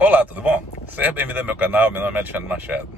Olá, tudo bom? Seja bem-vindo ao meu canal, meu nome é Alexandre Machado.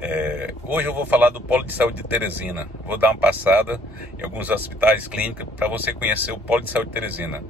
É, hoje eu vou falar do Polo de Saúde de Teresina. Vou dar uma passada em alguns hospitais clínicos para você conhecer o Polo de Saúde de Teresina.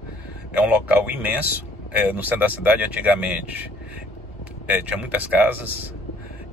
É um local imenso, é, no centro da cidade antigamente é, tinha muitas casas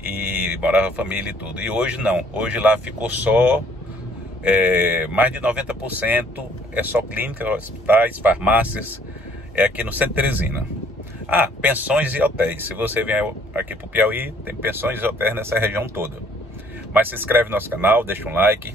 e morava família e tudo. E hoje não, hoje lá ficou só é, mais de 90% é só clínica, hospitais, farmácias, é aqui no centro de Teresina. Ah, pensões e hotéis. Se você vier aqui para o Piauí, tem pensões e hotéis nessa região toda. Mas se inscreve no nosso canal, deixa um like,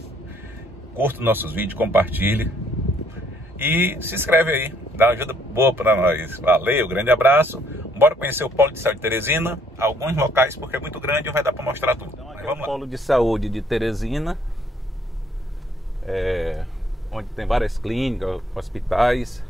curta nossos vídeos, compartilhe e se inscreve aí. Dá uma ajuda boa para nós. Valeu, grande abraço. Bora conhecer o Polo de Saúde de Teresina, alguns locais, porque é muito grande e vai dar para mostrar tudo. Então, aqui é o Polo de Saúde de Teresina, é, onde tem várias clínicas, hospitais,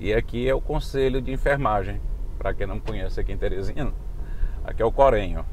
e aqui é o Conselho de Enfermagem, para quem não conhece aqui em Teresina. Aqui é o Corenho,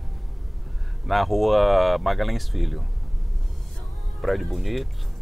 na rua Magalhães Filho. Prédio bonito.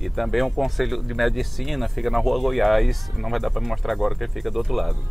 E também o Conselho de Medicina fica na rua Goiás, não vai dar para mostrar agora que fica do outro lado.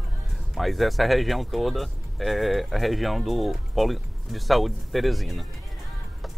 Mas essa região toda é a região do Polo de Saúde de Teresina.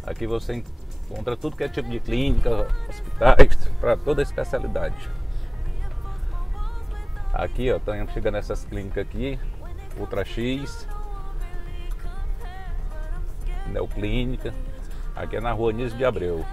Aqui você encontra tudo que é tipo de clínica, hospitais, para toda a especialidade. Aqui, ó, estamos chegando nessas clínicas aqui, Ultra X, Neoclínica. Aqui é na rua Nísio de Abreu.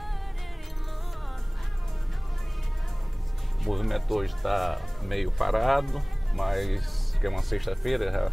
O movimento hoje está meio parado, mas que é uma sexta-feira,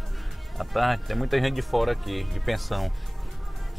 à tarde, tem muita gente de fora aqui, de pensão.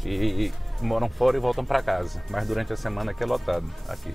E, e moram fora e voltam para casa. Mas durante a semana aqui é lotado aqui.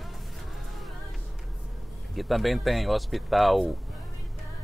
Aqui também tem o hospital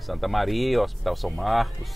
Santa Maria, Hospital São Marcos.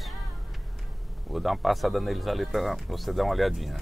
Vou dar uma passada neles ali para você dar uma olhadinha.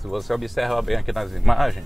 Se você observa bem aqui nas imagens,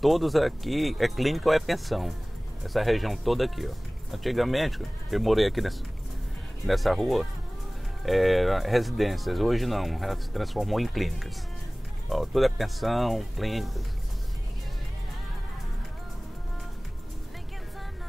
todos aqui é clínica ou é pensão. Essa região toda aqui, ó. Antigamente, eu morei aqui nessa, nessa rua, é, residências. Hoje não, ela se transformou em clínicas. Ó, tudo é pensão, clínicas.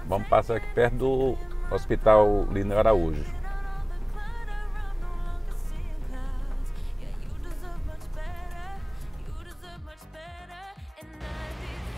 Vamos passar aqui perto do Hospital Lino Araújo.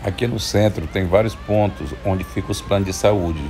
Aqui no centro tem vários pontos onde ficam os planos de saúde.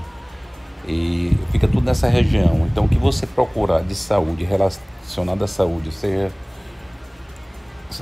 E fica tudo nessa região. Então o que você procurar de saúde relacionado à saúde, seja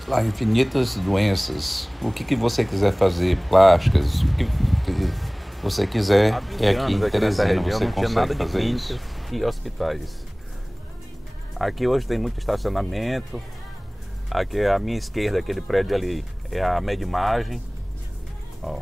lá, infinitas doenças, o que, que você quiser fazer, plásticas, o que você quiser, é aqui em Teresina, região, você não tinha nada de clínicas e hospitais. Aqui hoje tem muito estacionamento. Aqui à minha esquerda, aquele prédio ali, é a Medimagem. Ó.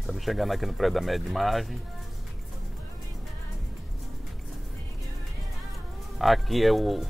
Estamos chegando aqui no prédio da Medimagem. Aqui é o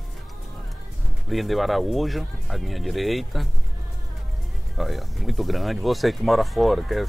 Lindeu Araújo, à minha direita. Muito grande. Você que mora fora, quer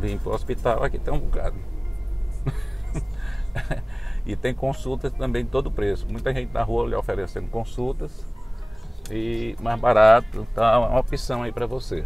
vir para o hospital, aqui tem um bocado. e tem consultas também de todo preço. Muita gente na rua lhe oferecendo consultas e mais barato, tá uma opção aí para você.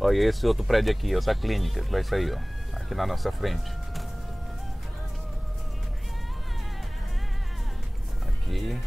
Olha esse outro prédio aqui, essa clínica que vai sair, ó, aqui na nossa frente. Aqui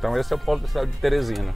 Então esse é o polo da cidade de Teresina.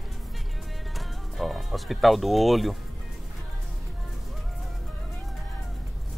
Ó, Hospital do Olho.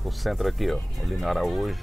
O centro aqui, ó, o Lino Araújo.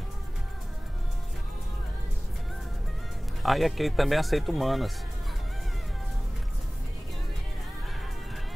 Ah, e aqui também aceita humanas.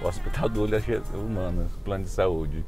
O Hospital do Olho é humanas, plano de saúde.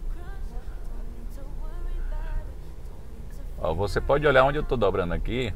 Ó, você pode olhar onde eu estou dobrando aqui.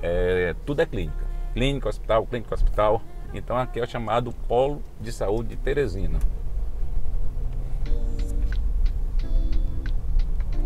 É, tudo é clínica clínica, hospital, clínica, hospital. Então aqui é o chamado Polo de Saúde de Teresina.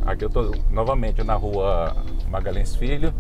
Aqui eu estou novamente na rua Magalhães Filho.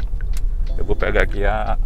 Eu vou pegar aqui a.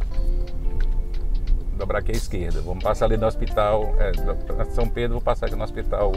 dobrar aqui à esquerda. Vamos passar ali no hospital é, São Pedro, vou passar aqui no hospital.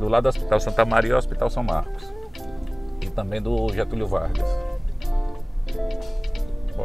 Do lado do Hospital Santa Maria e Hospital São Marcos. E também do Getúlio Vargas.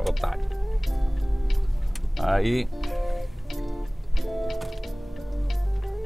Otário. Aí.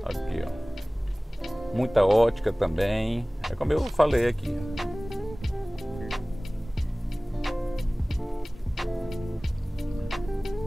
Aqui, ó. Muita ótica também. É como eu falei aqui.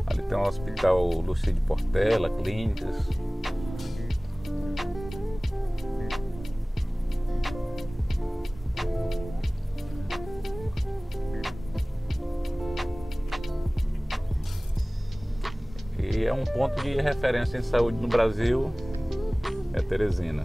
Ali tem um hospital Lucide Portela, clínicas. E é um ponto de referência em saúde no Brasil, é Teresina.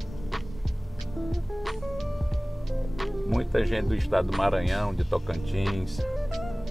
Muita gente do estado do Maranhão, de Tocantins,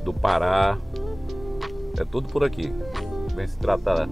do Pará, é tudo por aqui. Vem se tratar.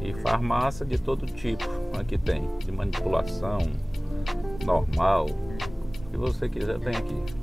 E farmácia de todo tipo aqui tem, de manipulação, normal, o que você quiser tem aqui.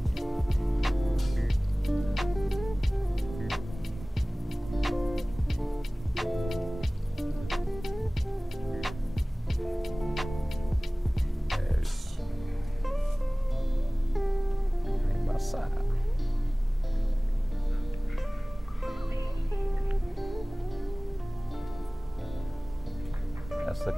Essa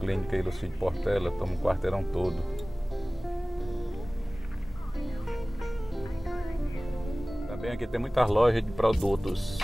clínica Cid Portela toma um quarteirão todo. Também aqui tem muitas lojas de produtos,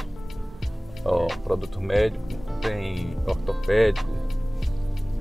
ó, produto médico, tem ortopédico.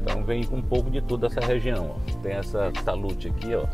Então vem com um pouco de tudo dessa região. Ó. Tem essa salute aqui, ó.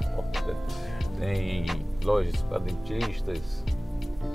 Tem lojas para dentistas,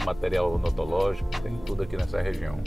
material odontológico, tem tudo aqui nessa região.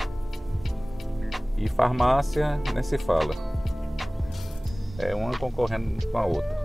E farmácia nem se fala. É uma concorrendo com a outra.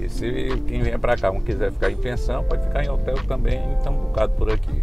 E se quem vem para cá não quiser ficar em pensão, pode ficar em hotel também, então um bocado por aqui.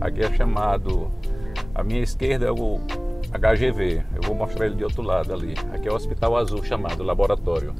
Aqui é chamado. A minha esquerda é o HGV. Eu vou mostrar ele de outro lado ali. Aqui é o Hospital Azul chamado laboratório.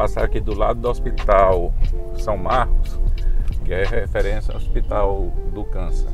Passar aqui do lado do Hospital São Marcos, que é referência ao Hospital do Câncer.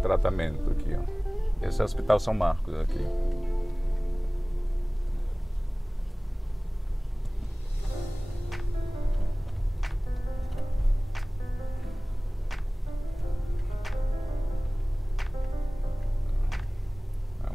Tratamento aqui, ó. Esse é o Hospital São Marcos aqui.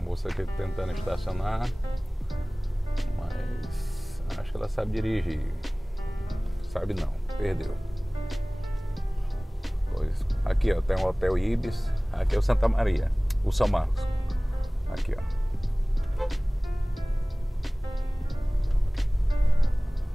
moça aqui tentando estacionar, acho que ela sabe dirigir. Sabe não, perdeu. Pois, aqui ó, tem o Hotel Ibis, aqui é o Santa Maria, o São Marcos. Aqui ó.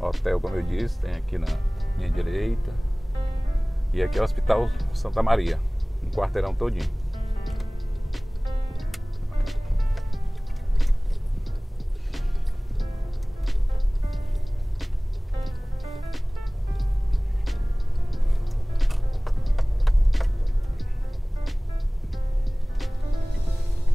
Hotel, como eu disse, tem aqui na minha direita. E aqui é o Hospital Santa Maria, um quarteirão todinho.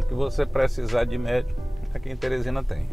Que você precisar de médico, aqui em Teresina tem.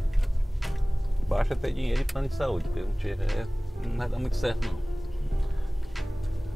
Basta ter dinheiro e plano de saúde, porque é, não vai dar muito certo não.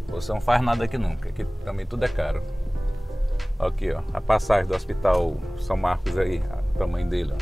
Você não faz nada aqui nunca, aqui também tudo é caro. Aqui ó, a passagem do hospital São Marcos aí, o tamanho dele. Ó.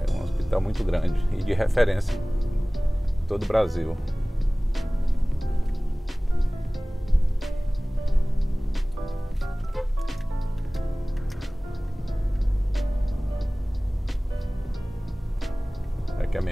É um hospital muito grande e de referência em todo o Brasil.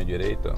Minha direita,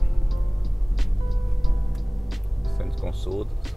centro de consultas.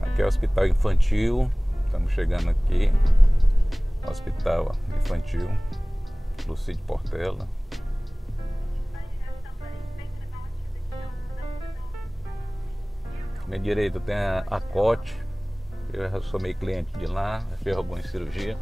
Aqui é o hospital infantil, estamos chegando aqui, hospital infantil, Lucide Portela. Minha direita tem a, a COT, eu já sou meio cliente de lá, fiz alguma cirurgia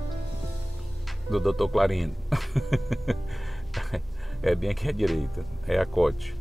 do Dr. Clarindo. é bem aqui à direita, é a Cote.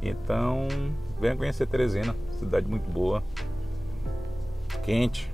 Então, venha conhecer Teresina, cidade muito boa, quente.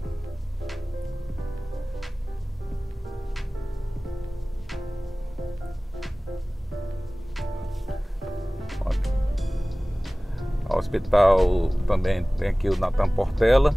O hospital também tem aqui o Natan Portela,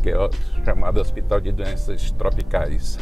que é chamado Hospital de Doenças Tropicais.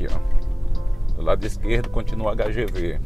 Aqui, ó. Do lado esquerdo continua HGV.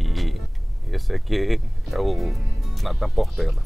E esse aqui é o Natan Portela.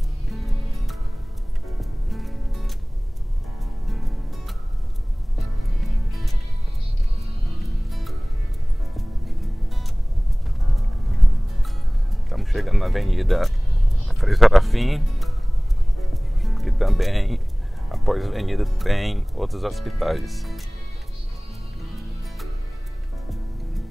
Estamos chegando na Avenida Frei Serafim, que também após a avenida tem outros hospitais.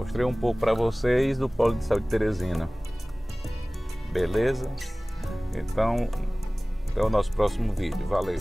Mostrei um pouco para vocês do Polo de Saúde Teresina. Beleza? Então, até o nosso próximo vídeo. Valeu!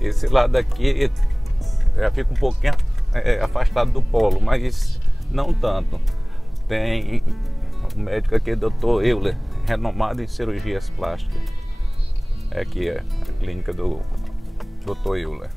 Esse lado aqui já fica um pouquinho é, afastado do polo, mas não tanto. Tem um médico aqui, Dr. Euler, renomado em cirurgias plásticas. É aqui é a clínica do Dr. Euler.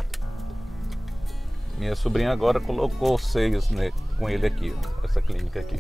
Minha sobrinha agora colocou seios com ele aqui, ó, essa clínica aqui.